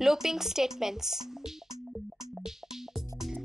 Looping statements.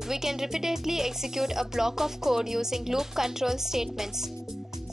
We can repeatedly execute a block of code using loop control statements.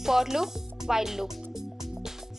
For loop, while loop.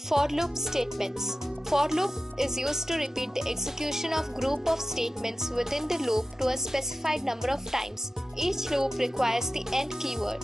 For loop statements. For loop is used to repeat the execution of group of statements within the loop to a specified number of times. Each loop requires the end keyword.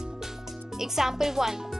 Example 1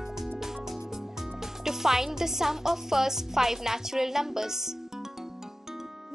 to find the sum of first 5 natural numbers.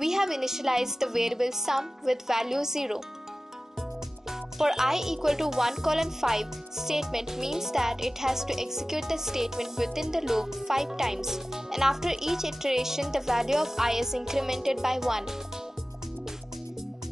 We have initialized the variable sum with value 0. For i equal to 1 colon 5 statement means that it has to execute the statement within the loop 5 times and after each iteration the value of i is incremented by 1.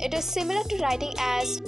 It is similar to writing as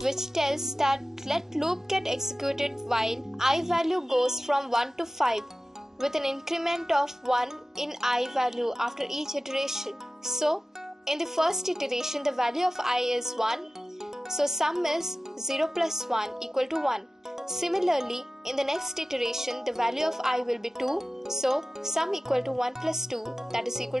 which tells that let loop get executed while i value goes from 1 to 5 with an increment of 1 in i value after each iteration. So, in the first iteration, the value of i is 1, so sum is 0 plus 1 equal to 1. Similarly, in the next iteration, the value of i will be 2, so sum equal to 1 plus 2 that is equal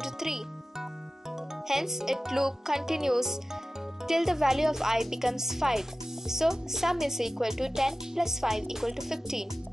to 3. Hence, it loop continues till the value of i becomes 5. So, sum is equal to 10 plus 5 equal to 15.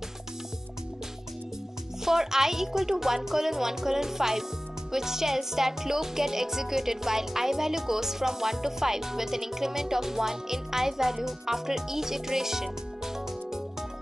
For i equal to 1 colon 1 colon 5, which tells that loop get executed while i value goes from 1 to 5 with an increment of 1 in i value after each iteration.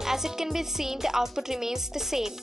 As it can be seen, the output remains the same.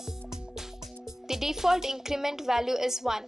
The default increment value is 1.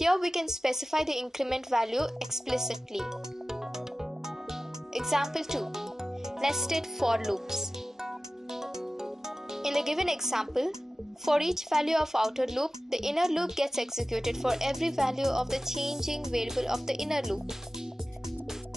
Here we can specify the increment value explicitly. Example 2 Nested for loops. In the given example, for each value of outer loop, the inner loop gets executed for every value of the changing variable of the inner loop.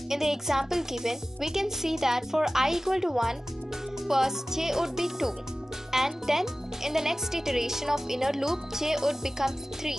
In the example given, we can see that for i equal to 1, first j would be 2 and then in the next iteration of inner loop j would become 3.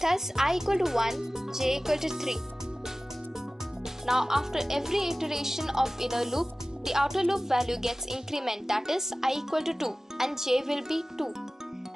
Thus i equal to 1, j equal to 3. Now after every iteration of inner loop, the outer loop value gets increment that is i equal to 2 and j will be 2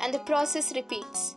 and the process repeats.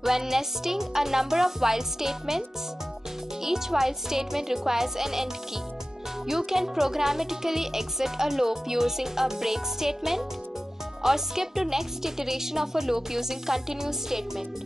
When nesting a number of while statements, each while statement requires an end key. You can programmatically exit a loop using a break statement or skip to next iteration of a loop using continue statement.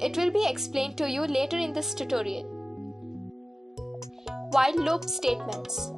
It will be explained to you later in this tutorial. While loop statements.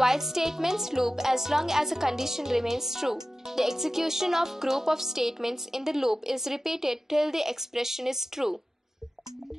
While statements loop as long as a condition remains true. The execution of group of statements in the loop is repeated till the expression is true.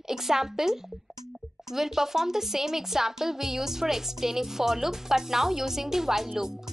Example We'll perform the same example we used for explaining for loop but now using the while loop.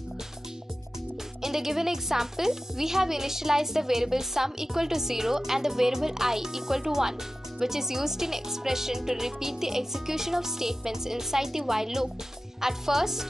In the given example, we have initialized the variable sum equal to 0 and the variable i equal to 1 which is used in expression to repeat the execution of statements inside the while loop. At first,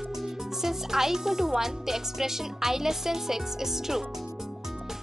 since i equal to 1, the expression i less than 6 is true.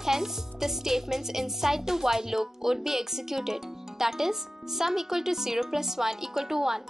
Hence, the statements inside the while loop would be executed. That is, sum equal to 0 plus 1 equal to 1.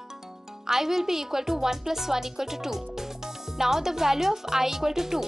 i will be equal to 1 plus 1 equal to 2. Now the value of i equal to 2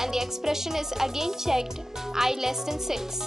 and the expression is again checked i less than 6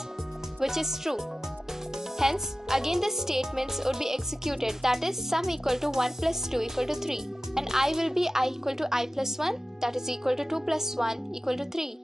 which is true. Hence, again the statements would be executed that is sum equal to 1 plus 2 equal to 3 and i will be i equal to i plus 1 that is equal to 2 plus 1 equal to 3.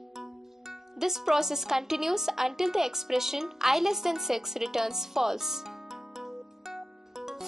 This process continues until the expression i less than 6 returns false.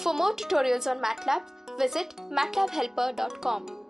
For more tutorials on MATLAB, visit matlabhelper.com.